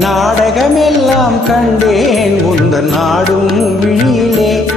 நாடகமெல்லாம் கண்டேன் உந்தன் நாடும் விழியிலே.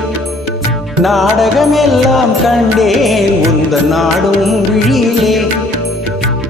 நாடகமெல்லாம் கண்டேன் உந்தன் நாடும் விழியிலே.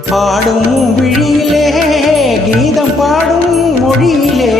பாடும் விழியிலே கீதம் பாடும் மொழியிலே.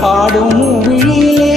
ஆடும் விழியிலே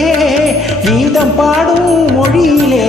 கீதம் பாடும் மொழியிலே.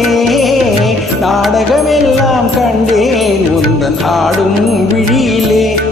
நாடகமெல்லாம் கண்டேன் உந்தன் ஆடும் விழியிலே.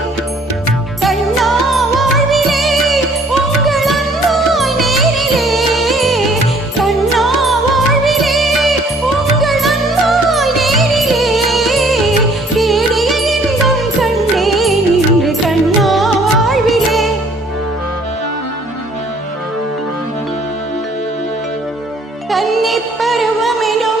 കന്നിപ്പരുവമിലും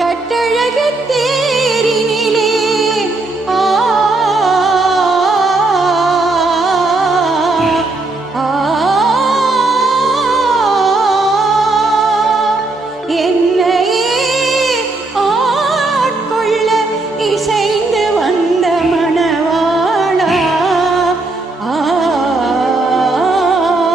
കട്ടഴകത്തേ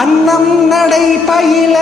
அன்னம் நடை பயில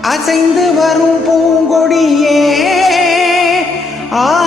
அசைந்து வரும் பூங்கொடியே. ஆ.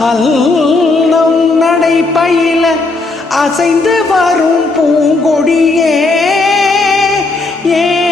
அன்னம் நடை பயில அசைந்து வரும் பூங்கொடியே. ஏ.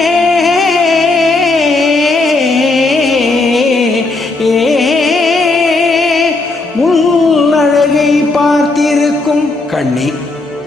அழகை பார்த்திருக்கும் கண்ணி.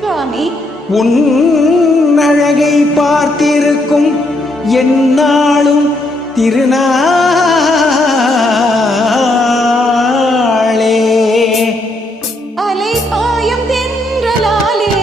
சுவாமி. உன் அழகை பார்த்திருக்கும் என்னாலும் திருநாளே. அலை பாயும் தென்றலாலே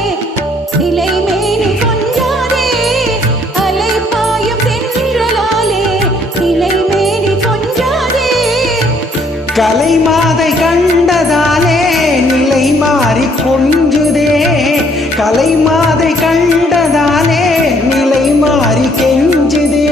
இலை மேனி கொஞ்சாதே. அலை பாயும் தென்றலாலே இலை மேனி கொஞ்சாதே. கலை கலை மாதை கண்டதாலே நிலை மாறி கெஞ்சுதே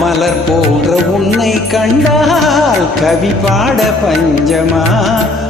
மலர் போன்ற உன்னை கண்டால் கவி பாட பஞ்சமா?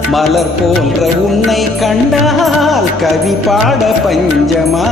மலர் போன்ற உன்னை கண்டால் கவி பாட பஞ்சமா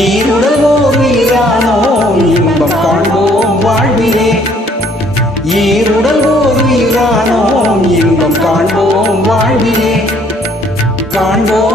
ஈருடல் ஓர் ஈரானோ இன்பம் காண்போம் வாழ்விலே ஈருடல் ஓர் ஈரானோ இன்பம் காண்போம் வாழ்விலே காண்போம்